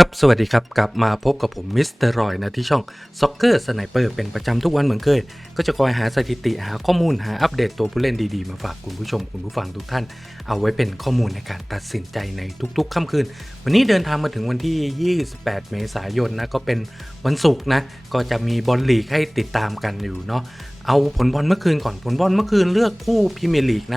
ครับ สวัสดีครับ กลับมาพบกับผมมิสเตอร์รอยนะที่ช่อง Soccer Sniper เป็นประจำทุกวันเหมือนเคย ก็จะคอยหาสถิติหาข้อมูลหาอัปเดตตัวผู้เล่นดีๆ มาฝากคุณผู้ชมคุณผู้ฟังทุกท่าน เอาไว้เป็นข้อมูลในการตัดสินใจในทุกๆค่ำคืน วันนี้เดินทางมาถึงวันที่ 28 เมษายนนะก็เป็นวันศุกร์นะก็จะมีบอลลีกให้ติดตามกันอยู่เนาะเอาผลบอลเมื่อคืนก่อนผลบอลเมื่อคืนเลือกคู่พรีเมียร์ลีกน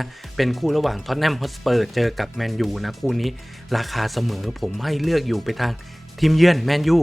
ะเป็นคู่ระหว่างท็อตแนมฮอสเปอร์เจอกับแมนยูนะคู่นี้ราคาเสมอผมให้เลือกอยู่ไปทาง ทีมเยือนแมนยู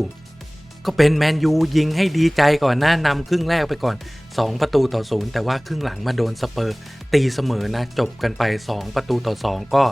ก็เป็นแมนยูยิงให้ดีใจก่อนหน้านำครึ่งแรกไปก่อน 2 ประตูต่อศูนย์แต่ว่าครึ่งหลังมาโดนสเปอร์ ตีเสมอนะ จบกันไป 2 ประตูต่อ 2 ก็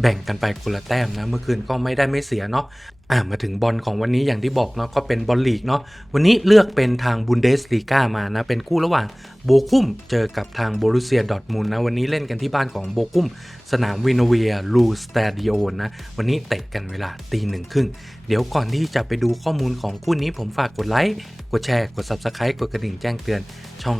แบ่งกันไปคนละแต้มนะ เมื่อคืนก็ไม่ได้ไม่เสียเนาะ อะมาถึงบอลของวันนี้อย่างที่บอกเนาะก็เป็นบอลลีกเนาะวันนี้เลือกเป็นทางบุนเดสลีกามานะ เป็นคู่ระหว่างโบคุมเจอกับทางโบรุเซียดอร์ทมุนนะ วันนี้เล่นกันที่บ้านของโบคุมสนามวินเวียลูสตาดิโอนะ วันนี้เตะกันเวลาตีหนึ่งครึ่ง เดี๋ยวก่อนที่จะไปดูข้อมูลของคู่นี้ผมฝากกดไลค์กดแชร์กด Subscribe กดกระดิ่งแจ้งเตือนช่อง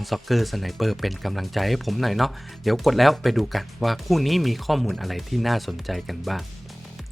Soccer Sniper เป็นกำลังใจให้ผมหน่อยเนาะเดี๋ยวกดแล้วไปดูกันว่าคู่นี้มีข้อมูลอะไรที่น่าสนใจกันบ้าง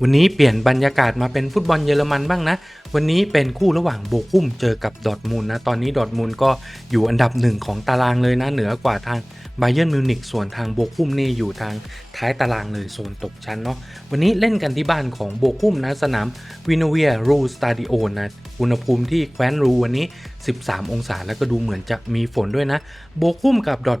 วันนี้เปลี่ยนบรรยากาศมาเป็นฟุตบอลเยอรมันบ้างนะ วันนี้เป็นคู่ระหว่างโบคุมเจอกับดอทมูลนะ ตอนนี้ดอทมูลก็อยู่อันดับหนึ่งของตารางเลยนะ เหนือกว่าทางไบเ e นมิวนิกส่วนทางโบคุมนี่อยู่ทางท้ายตารางเลยโซนตกชั้นเนาะ วันนี้เล่นกันที่บ้านของโบคุมนะ สนามวินเวียรูสตาดิโอนะ อุณหภูมิที่แคว้นรูวันนี้13 องศา แล้วก็ดูเหมือนจะมีฝนด้วยนะ โบคุมกับดอท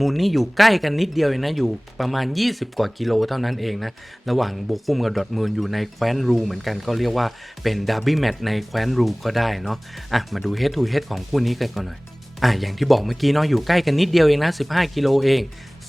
มูลนี่อยู่ใกล้กันนิดเดียวเองนะ อยู่ประมาณ 20 กว่ากิโลเท่านั้นเองนะ ระหว่างโบคุมกับดอทมูลอยู่ในแคว้นรูเหมือนกันก็เรียกว่าเป็นดาร์บี้แมตช์ในแคว้นรูก็ได้เนาะ อะ มาดู head to head ของคู่นี้กันก่อนหน่อย อะ อย่างที่บอกเมื่อกี้เนาะ อยู่ใกล้กันนิดเดียวเองนะ 15 กิโลเอง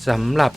สำหรับ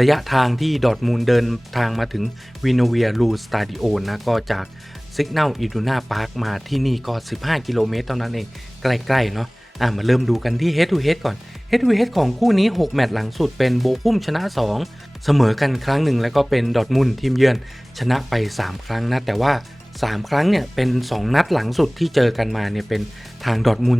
ระยะทางที่ดอทมูลเดินทางมาถึงวินโนเวียลูสตาดิโอนะก็จากซิก n น l อีดูนาพาร์คมาที่นี่ก็ 15 กิโลเมตรเท่านั้นเองใกล้ๆเนาะอะมาเริ่มดูกันที่ head to head ก่อน head to head ของคู่นี้ 6 แมตช์หลังสุดเป็นโบคุมชนะ 2 เสมอกันครั้งหนึ่งแล้วก็เป็นดอทมุนทีมเยือนชนะไป 3 ครั้งนะ แต่ว่า 3 ครั้งเนี่ยเป็น 2 นัดหลังสุดที่เจอกันมาเนี่ยเป็นทางดอทมุน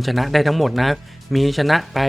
ชนะได้ทั้งหมดนะ มีชนะไป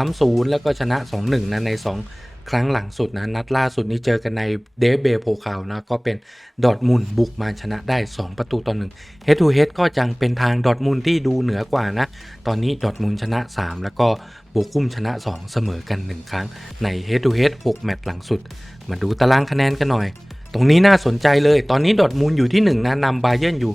3-0 แล้วก็ชนะ 2-1นะใน 2 ครั้งหลังสุดนะ นัดล่าสุดนี้เจอกันในเดฟเบโพคาวนะ ก็เป็นดอทมุนบุกมาชนะได้ 2 ประตูต่อ1 Head to Head ก็จังเป็นทางดอทมุนที่ดูเหนือกว่านะ ตอนนี้ดอทมุนชนะ 3 แล้วก็โบคุมชนะ 2 เสมอกัน 1 ครั้ง ใน Head to Head 6แมตช์หลังสุด มาดูตารางคะแนนกันหน่อยตรงนี้น่าสนใจเลย ตอนนี้ดอทมูลอยู่ที่ 1 นะนำบาเยิร์นอยู่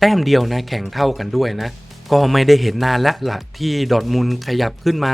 แต้มเดียวนะ แข่งเท่ากันด้วยนะ ก็ไม่ได้เห็นนานและละที่ดอทมูลขยับขึ้นมา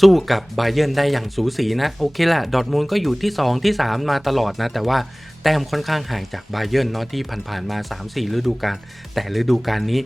สู้กับบาเยิร์นได้อย่างสูสีนะ โอเคละดอทมูลก็อยู่ที่ 2 ที่ 3 มาตลอดนะ แต่ว่าแต้มค่อนข้างห่างจากบาเยิร์นเนาะที่ผ่านๆมา 3-4 ฤดูกาลแต่ฤดูกาลนี้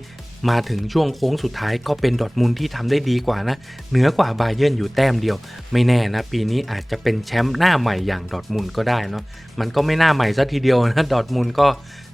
มาถึงช่วงโค้งสุดท้ายก็เป็นดอทมูลที่ทำได้ดีกว่านะ เหนือกว่าบาเยิร์นอยู่แต้มเดียว ไม่แน่นะ ปีนี้อาจจะเป็นแชมป์หน้าใหม่อย่างดอทมูลก็ได้เนาะมันก็ไม่หน่าใหม่ซะทีเดียวนะดอทมุนด์ก็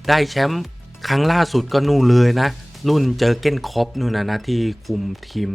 ได้แชมป์ครั้งล่าสุดก็นู่นเลยนะ รุ่นเจอเก้นคอปนู่นนะนะที่คุมทีม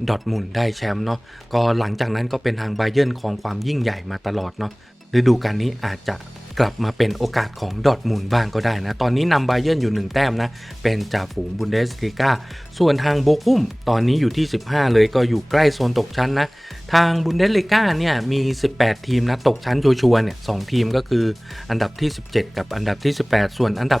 ดอทมุนได้แชมป์เนาะก็หลังจากนั้นก็เป็นทางไบเยิร์นของความยิ่งใหญ่มาตลอดเนาะฤดูกาลนี้อาจจะ กลับมาเป็นโอกาสของดอทมุนบ้างก็ได้นะ ตอนนี้นำไบเยิร์นอยู่ 1 แต้มนะ เป็นจ่าฝูงบุนเดสลีกาส่วนทางโบกุมตอนนี้อยู่ที่ 15 เลยก็อยู่ใกล้โซนตกชั้นนะ ทางบุนเดสลีกาเนี่ยมี 18 ทีมนะ ตกชั้นชัวร์เนี่ยสทีมก็คืออันดับที่ 17 กับอันดับที่ 18 ส่วนอันดับ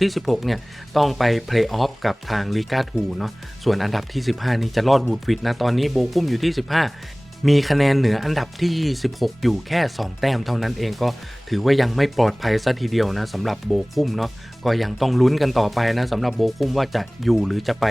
ที่ 16 เนี่ยต้องไปเพลย์ออฟกับทางลีกาทูเนาะส่วนอันดับที่ 15 นี่จะรอดบูดฟิตนะตอนนี้โบกุมอยู่ที่ 15 มีคะแนนเหนืออันดับที่ 16 อยู่แค่ 2 แต้มเท่านั้นเองก็ถือว่ายังไม่ปลอดภัยซะทีเดียวนะสำหรับโบคุ้มเนาะก็ยังต้องลุ้นกันต่อไปนะสำหรับโบคุ้มว่าจะอยู่หรือจะไป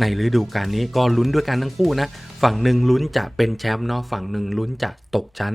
ในฤดูกาลนี้ก็ลุ้นด้วยกันทั้งคู่นะ ฝั่งหนึ่งลุ้นจะเป็นแชมป์เนาะฝั่งหนึ่งลุ้นจะตกชั้น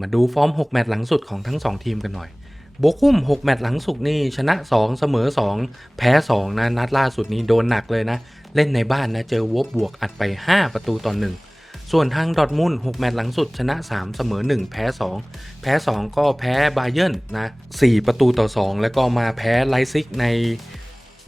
มาดูฟอร์ม 6 แมตช์หลังสุดของทั้ง 2 ทีมกันหน่อยโบคุ้ม 6 แมตช์หลังสุดนี่ชนะ 2 เสมอ 2 แพ้ 2 นะ นัดล่าสุดนี้โดนหนักเลยนะ เล่นในบ้านนะ เจอวบบวกอัดไป 5 ประตูต่อ1 ส่วนทางดอทมุน6แมตช์หลังสุดชนะ 3 เสมอ 1 แพ้ 2 แพ้ 2 ก็แพ้บาเยิร์นนะ4ประตูต่อ 2 แล้วก็มาแพ้ไลซิกใน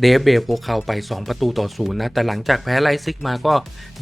เดฟเบลโปเขาไป 2 ประตูต่อ0นะ แต่หลังจากแพ้ไลซิกมาก็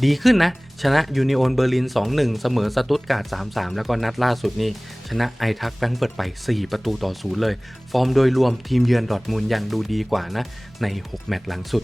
ดีขึ้นนะ ชนะยูนิโอนเบอร์ลิน 2-1 เสมอสตุตการ์ด3-3 แล้วก็นัดล่าสุดนี่ ชนะไอทักแฟรงเฟิร์ตไป 4 ประตูต่อ0เลย ฟอร์มโดยรวมทีมเยือนดอทมุนยังดูดีกว่านะ ใน 6 แมตช์หลังสุด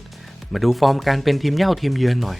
มาดูฟอร์มการเป็นทีมเย่าทีมเยือนหน่อย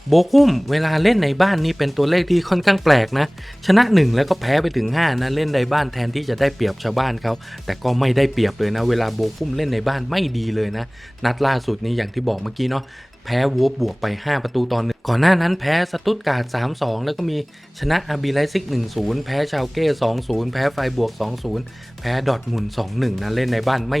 โบกุ้มเวลาเล่นในบ้านนี่เป็นตัวเลขที่ค่อนข้างแปลกนะ ชนะ 1 แล้วก็แพ้ไปถึง 5 นะ เล่นในบ้านแทนที่จะได้เปรียบชาวบ้านเขา แต่ก็ไม่ได้เปรียบเลยนะ เวลาโบกุ้มเล่นในบ้านไม่ดีเลยนะ นัดล่าสุดนี้อย่างที่บอกเมื่อกี้เนาะ แพ้วูฟบวกไป 5 ประตูตอนหนึ่งก่อนหน้านั้นแพ้สตุตการ์ด3-2 แล้วก็มีชนะอาบีไลซิก 1-0 แพ้ชาวเก้ 2-0 แพ้ไฟบวก 2-0 แพ้ดอทมุน 2-1 นะ เล่นในบ้านไม่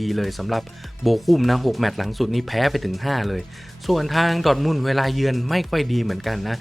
ดีเลยสำหรับโบกุ้มนะ 6 แมตช์หลังสุดนี้แพ้ไปถึง 5 เลย ส่วนทางดอทมุนเวลาเยือนไม่ค่อยดีเหมือนกันนะ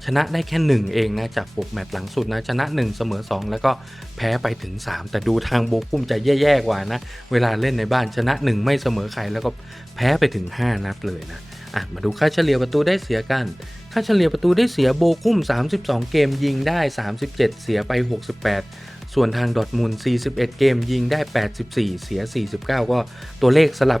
ชนะได้แค่ 1 เองนะจาก6แมตช์หลังสุดนะชนะ 1 เสมอ 2 แล้วก็แพ้ไปถึง 3 แต่ดูทางโบกุ้มจะแย่ๆกว่านะ เวลาเล่นในบ้านชนะ 1 ไม่เสมอใครแล้วก็แพ้ไปถึง 5 นัดเลยนะ อะมาดูค่าเฉลี่ยประตูได้เสียกัน ค่าเฉลี่ยประตูได้เสียโบกุ้ม 32 เกมยิงได้ 37 เสียไป 68 ส่วนทางดอทมุนด์41 เกมยิงได้ 84 เสีย 49 ก็ตัวเลขสลับ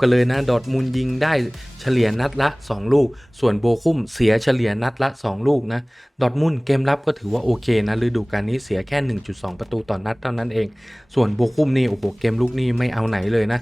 กันเลยนะ ดอทมุนด์ยิงได้เฉลี่ยนัดละ 2 ลูก ส่วนโบกุ้มเสียเฉลี่ยนัดละ 2 ลูกนะ ดอทมุนด์เกมรับก็ถือว่าโอเคนะฤดูกาลนี้เสียแค่ 1.2 ประตูต่อนนัดเท่านั้นเอง ส่วนโบกุ้มนี่โอ้โหเกมลุกนี่ไม่เอาไหนเลยนะ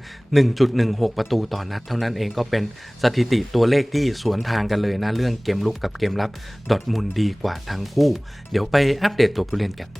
1.16 ประตูต่อนนัดเท่านั้นเองก็เป็นสถิติตัวเลขที่สวนทางกันเลยนะเรื่องเกมลุกกับเกมรับ ดอทมุนด์ดีกว่าทั้งคู่ เดี๋ยวไปอัปเดตตัวผู้เล่นกัน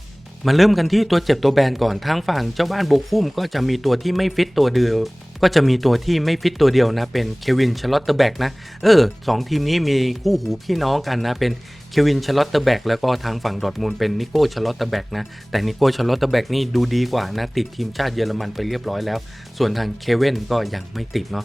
มาเริ่มกันที่ตัวเจ็บตัวแบนก่อนทางฝั่งเจ้าบ้านโบกุ้มก็จะมีตัวที่ไม่ฟิตตัวเดียวก็จะมีตัวที่ไม่ฟิตตัวเดียวนะ เป็นเควินชลอตเตอร์แบกนะเออสองทีมนี้มีคู่หูพี่น้องกันนะ เป็นเควินชลอตเตอร์แบกแล้วก็ทางฝั่งดอทมูลเป็นนิโก้ชลอตเตอร์แบกนะ แต่นิโก้ชลอตเตอร์แบกนี่ดูดีกว่านะ ติดทีมชาติเยอรมันไปเรียบร้อยแล้ว ส่วนทางเควินก็ยังไม่ติดเนาะ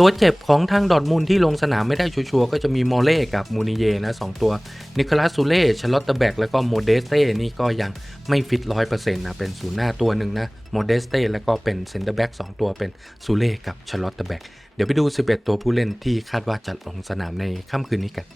ตัวเจ็บของทางดอร์ทมูลที่ลงสนามไม่ได้ชัวร์ๆก็จะมีมอเล่กับมูนิเยนะสองตัว นิโคลัสซูเล่ชลอตเตอร์แบกแล้วก็โมเดสเต้นี่ก็ยังไม่ฟิตร้อยเปอร์เซ็นต์นะเป็นศูนย์หน้าตัวหนึ่งนะโมเดสเต้แล้วก็เป็นเซนเตอร์แบ็กสองตัวเป็นซูเล่กับชลอตเตอร์แบกเดี๋ยวไปดู 11 ตัวผู้เล่นที่คาดว่าจะลงสนามในค่ำคืนนี้กัน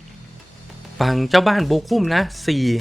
ฝั่งเจ้าบ้านโบคุมนะ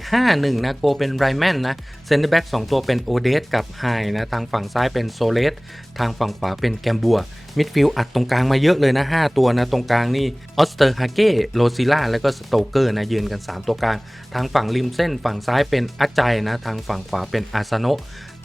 4-5-1 นะโกเป็นไรแมนนะเซนเตอร์แบ็ก2ตัวเป็นโอเดสกับไฮนะทางฝั่งซ้ายเป็นโซเลสทางฝั่งขวาเป็นแกมบัวมิดฟิลด์อัดตรงกลางมาเยอะเลยนะ 5 ตัวนะ ตรงกลางนี่ออสเตอร์ฮาเก้โรซิล่าแล้วก็สโตเกอร์นะยืนกัน 3 ตัวกลาง ทางฝั่งริมเส้นฝั่งซ้ายเป็นอัจใจนะ ทางฝั่งขวาเป็นอาซาโนะ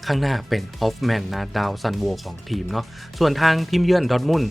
ข้างหน้าเป็นฮอฟแมนนะดาวซันโวของทีมเนาะส่วนทางทีมเยือนดอทมุน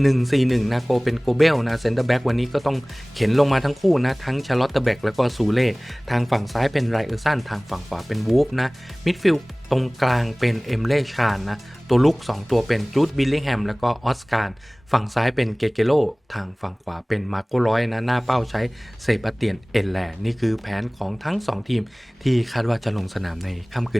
4-1-4-1นะโกเป็นโกเบลนะเซนเตอร์แบ็กวันนี้ก็ต้องเข็นลงมาทั้งคู่นะ ทั้งชาร์ลอตเตอร์แบ็กแล้วก็ซูเล่ทางฝั่งซ้ายเป็นไรเออร์สันทางฝั่งขวาเป็นวูฟนะมิดฟิลด์ตรงกลางเป็นเอมเล่ชานนะ ตัวลุก 2 ตัวเป็นจูดบิลลิงแฮมแล้วก็ออสการ์ฝั่งซ้ายเป็นเกเกโลทางฝั่งขวาเป็นมาโกร้อยนะ หน้าเป้าใช้เซบาเตียนเอลแลนี่คือแผนของทั้ง 2 ทีม ที่คาดว่าจะลงสนามในค่ำคื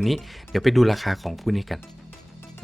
นนี้ เดี๋ยวไปดูราคาของคู่นี้กัน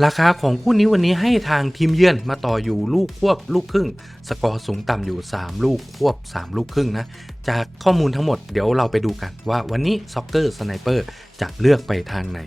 ราคาของคู่นี้วันนี้ให้ทางทีมเยือนมาต่ออยู่ลูกควบลูกครึ่ง สกอร์สูงต่ำอยู่ 3 ลูกควบ 3 ลูกครึ่งนะ จากข้อมูลทั้งหมดเดี๋ยวเราไปดูกันว่าวันนี้ซ็อกเกอร์สไนเปอร์จะเลือกไปทางไหน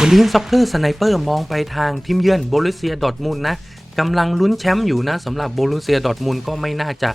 วันนี้ซ็อกเกอร์สไนเปอร์มองไปทางทีมเยือนโบลิเซียดอทมุนด์นะกำลังลุ้นแชมป์อยู่นะสำหรับโบลิเซียดอทมุนด์ก็ไม่น่าจะ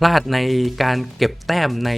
พลาดในการเก็บแต้มใน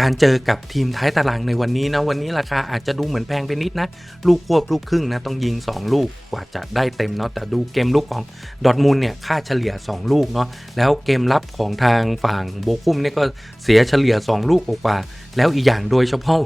การเจอกับทีมท้ายตารางในวันนี้นะ วันนี้ราคาอาจจะดูเหมือนแพงไปนิดนะ ลูกควบลูกครึ่งนะ ต้องยิง 2 ลูกกว่าจะได้เต็มเนาะแต่ดูเกมลุกของดอทมุนด์เนี่ยค่าเฉลี่ย 2 ลูกเนาะแล้วเกมรับของทางฝั่งโบคุมเนี่ยก็เสียเฉลี่ย 2 ลูกกว่า แล้วอีกอย่างโดยเฉพาะ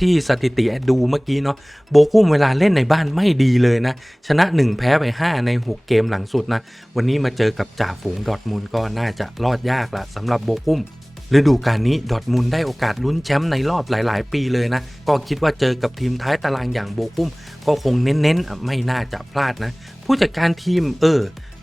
ที่สถิติดูเมื่อกี้เนาะโบกุ้มเวลาเล่นในบ้านไม่ดีเลยนะ ชนะ 1 แพ้ไป 5 ใน 6 เกมหลังสุดนะ วันนี้มาเจอกับจ่าฝูงดอทมุนด์ก็น่าจะรอดยากละสำหรับโบกุ้มฤดูกาลนี้ดอทมุนด์ได้โอกาสลุ้นแชมป์ในรอบหลาย ๆ ปีเลยนะ ก็คิดว่าเจอกับทีมท้ายตารางอย่างโบกุ้มก็คงเน้นๆ ไม่น่าจะพลาดนะ ผู้จัดการทีมเออ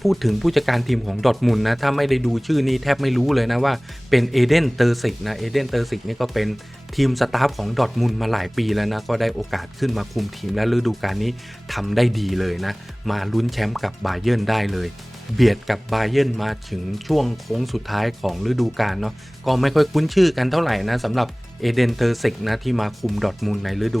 พูดถึงผู้จัดการทีมของดอทมุนนะ ถ้าไม่ได้ดูชื่อนี้แทบไม่รู้เลยนะว่าเป็นเอเดนเตอร์ซิกนะ เอเดนเตอร์ซิกนี่ก็เป็นทีมสตาฟของดอทมุนมาหลายปีแล้วนะ ก็ได้โอกาสขึ้นมาคุมทีมและฤดูกาลนี้ทำได้ดีเลยนะ มาลุ้นแชมป์กับบาเยิร์นได้เลยเบียดกับบาเยิร์นมาถึงช่วงโค้งสุดท้ายของฤดูกาลเนาะก็ไม่ค่อยคุ้นชื่อกันเท่าไหร่นะสำหรับเอเดนเตอร์ซิกนะที่มาคุมดอทมุนในฤดู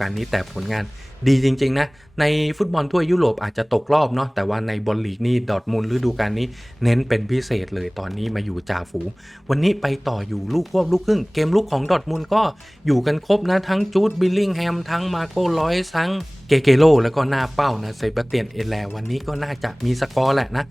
กาลนี้แต่ผลงานดีจริง ๆ นะ ในฟุตบอลทั่วยุโรปอาจจะตกรอบเนาะแต่ว่าในบอลลีกนี่ดอร์ทมุนฤดูกาลนี้เน้นเป็นพิเศษเลยตอนนี้มาอยู่จ่าฝูง วันนี้ไปต่ออยู่ลูกควบลูกครึ่ง เกมลุกของดอร์ทมุนก็อยู่กันครบนะทั้งจูดบิลลิงแฮมทั้งมาโก้ลอยทั้งเกเกโรแล้วก็หน้าเป้านะเซบาเตียนเอแลวันนี้ก็น่าจะมีสกอร์แหละนะ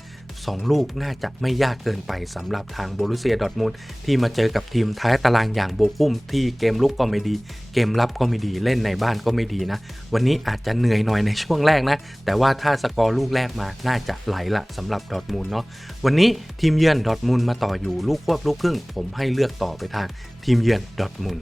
สองลูกน่าจะไม่ยากเกินไปสำหรับทางโบรุเซียดอร์ทมุนที่มาเจอกับทีมท้ายตารางอย่างโบกุ้มที่เกมลุกก็ไม่ดี เกมรับก็ไม่ดีเล่นในบ้านก็ไม่ดีนะ วันนี้อาจจะเหนื่อยหน่อยในช่วงแรกนะ แต่ว่าถ้าสกอร์ลูกแรกมาน่าจะไหลละสำหรับดอทมูลเนาะวันนี้ทีมเยือนดอทมูลมาต่ออยู่ลูกควบลูกครึ่ง ผมให้เลือกต่อไปทางทีมเยือนดอทมูล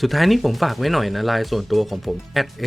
สุดท้ายนี้ผมฝากไว้หน่อยนะลายส่วนตัวของผม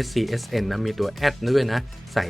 @scsn นะมีตัวแอดด้วยนะ ใส่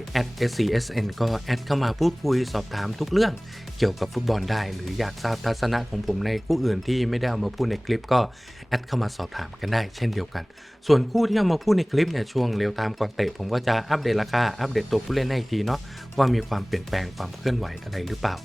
@scsn ก็แอดเข้ามาพูดคุยสอบถามทุกเรื่องเกี่ยวกับฟุตบอลได้ หรืออยากทราบทัศนะของผมในคู่อื่นที่ไม่ได้เอามาพูดในคลิปก็แอดเข้ามาสอบถามกันได้ เช่นเดียวกัน ส่วนคู่ที่เอามาพูดในคลิปเนี่ยช่วงเร็วตามก่อนเตะผมก็จะอัปเดตราคาอัปเดตตัวผู้เล่นให้อีกทีเนาะว่ามีความเปลี่ยนแปลงความเคลื่อนไหวอะไรหรือเปล่า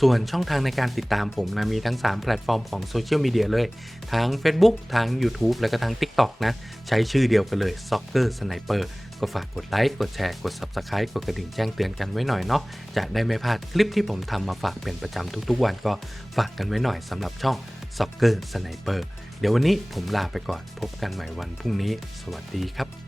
ส่วนช่องทางในการติดตามผมนะมีทั้ง 3 แพลตฟอร์มของโซเชียลมีเดียเลย ทั้ง Facebook ทั้ง YouTube แล้วก็ทั้ง TikTok นะใช้ชื่อเดียวกันเลย Soccer Sniper ก็ฝากกดไลค์ กดแชร์ กด Subscribe กดกระดิ่งแจ้งเตือนกันไว้หน่อยเนาะ จะได้ไม่พลาดคลิปที่ผมทำมาฝากเป็นประจำทุกๆ วันก็ฝากกันไว้หน่อยสำหรับช่อง Soccer Sniper เดี๋ยววันนี้ผมลาไปก่อนพบกันใหม่วันพรุ่งนี้ สวัสดีครับ